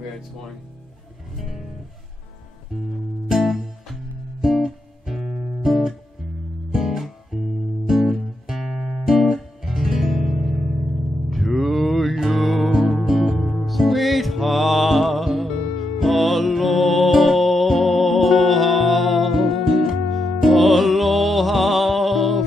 Okay, it's going.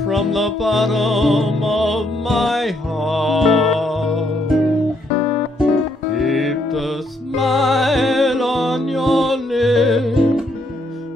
From the bottom of my heart.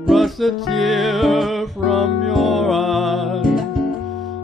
Brush a tear from your eye.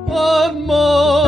One more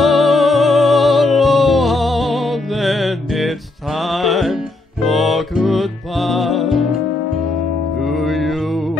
aloha, then it's time for goodbye to you,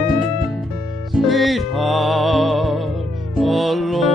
sweetheart. Aloha.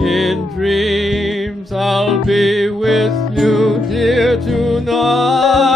In dreams I'll be with you, dear, tonight.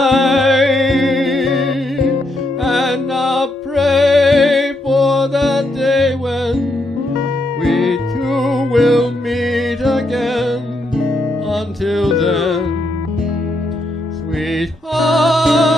Sweetheart,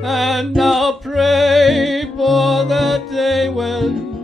And I'll pray for that day when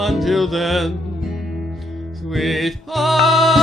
Until then, Sweetheart.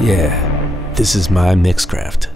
Yeah, this is my Mixcraft.